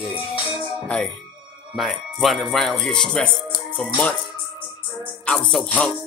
Yeah. Hey, man, running around here stressed for months. I was so hungry.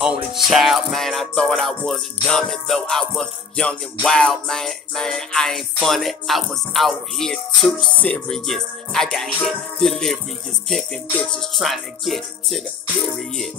Only child, man, I thought I was a dummy, though I was young and wild, man. Man, I ain't funny. I was out here too serious. I got hit delirious, pimping bitches, trying to get to the period.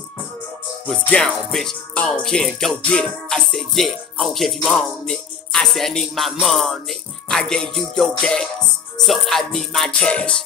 Was gone, bitch. I don't care, go get it. I said, yeah, I don't care if you own it. I said, I need my money. I gave you your gas, so I need my cash.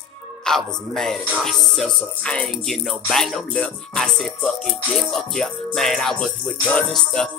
I was mad at myself, so I ain't getting nobody no love. I said, fuck it, yeah, fuck yeah. Man, I was with guns and stuff.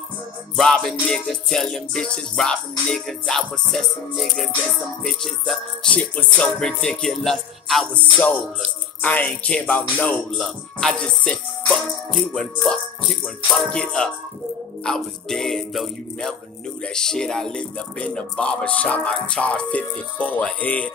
Robbing niggas, telling bitches, robbing niggas. I was sessing niggas and some bitches The Shit was so ridiculous. I was soulless. I ain't care about no love. I just said, fuck you and fuck you and fuck it up. I was dead, though you never knew that shit. I lived up in the barber shop. I charged 54 a head.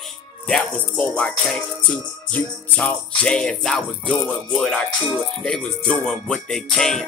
That was before I came to Utah Jazz. I was doing what I could. They was doing what they can.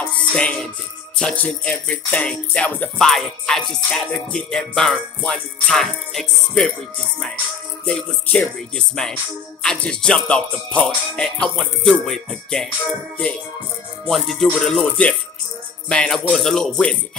Outstanding. Touching everything. That was the fire. I just gotta get that burn one time. Experience, man. They was curious, man. I just jumped off the porch and I wanted to do it again. Yeah. Wanted to do it a little different. Man, I was a little wizard.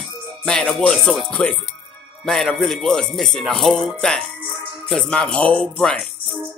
Man, I was so exquisite. Man, I really was missing the whole thing. Cause my whole brain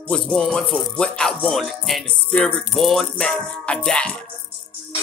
was warned for what I wanted, and the spirit warned me. I died.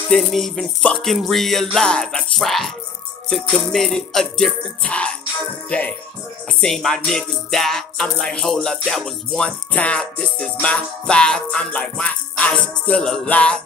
Didn't even fucking realize I tried to commit it a different time. Damn, I seen my niggas die. I'm like, hold up, that was one time. This is my five. I'm like, why I'm still alive?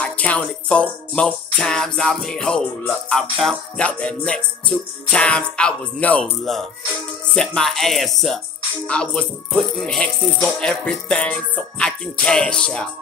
I counted four more times. I mean, hold up. I found out that next two times I was no love. Set my ass up. I was putting hexes on everything so I can cash out.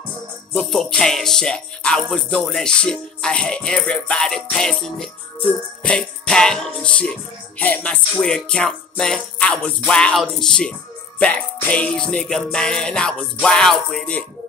Before cash out, I was doing that shit. I had everybody passing it to PayPal and shit. Had my square account, man. I was wild and shit. Back page, nigga, man. I was wild with it.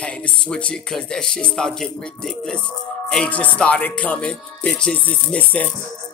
Had to switch it cause that shit started getting ridiculous. Agents started coming, bitches is missing.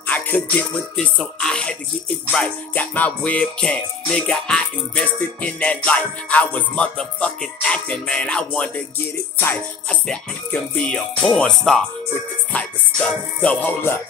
I could get with this, so I had to get it right. Got my webcam, nigga. I invested in that life. I was motherfucking acting, man. I wanted to get it tight. I said I can be a porn star with this type of stuff. So hold up,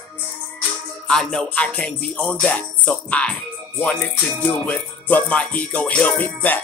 I know I can't be on that, so I wanted to do it, but my ego held me back.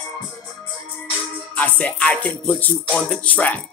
I said I can put you on the track.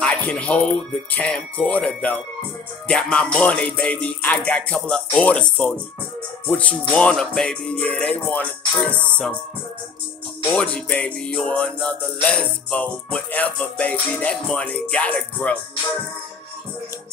I can hold the camcorder though. Got my money, baby. I got a couple of orders for you. What you wanna, baby? Yeah, they want a threesome. An orgy, baby, or another lesbo. Whatever, baby. That money gotta grow.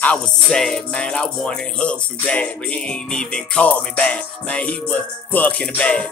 I was sad, man. I wanted hug from dad, but he ain't even called me back. Man, he was fucking bag.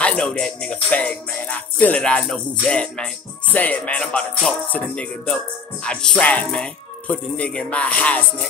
I know that nigga fag, man. I feel it. I know who's that, man. Say it, man. I'm about to talk to the nigga, though. I tried, man. Put the nigga in my house, man.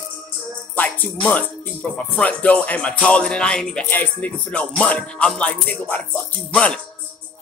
Like two months, he broke my front door and my toilet, and I ain't even asked nigga for no money. I'm like, nigga, why the fuck you running?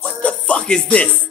What the fuck is this?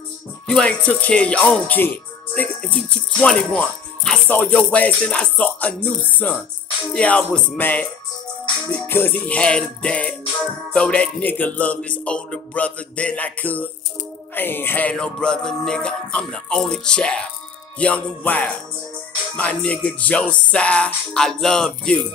You ain't took care of your own kid. Nigga, if you took 21, I saw your ass and I saw a new son. Yeah, I was mad because he had a dad. Though that nigga loved his older brother than I could. I ain't had no brother, nigga. I'm the only child, young and wild. My nigga Josiah, I love you.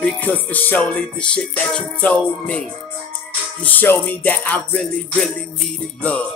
Because for surely the shit that you told me, you showed me that I really, really needed love.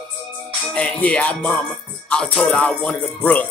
And yeah, I mama, I told her I wanted a brother.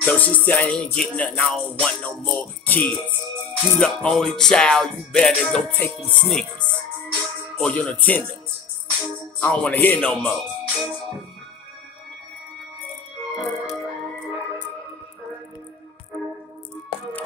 So she said I ain't getting nothing, I don't want no more kids. You the only child, you better go take them sneakers. Or your Nintendo. I don't want to hear no more.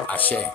Ashe.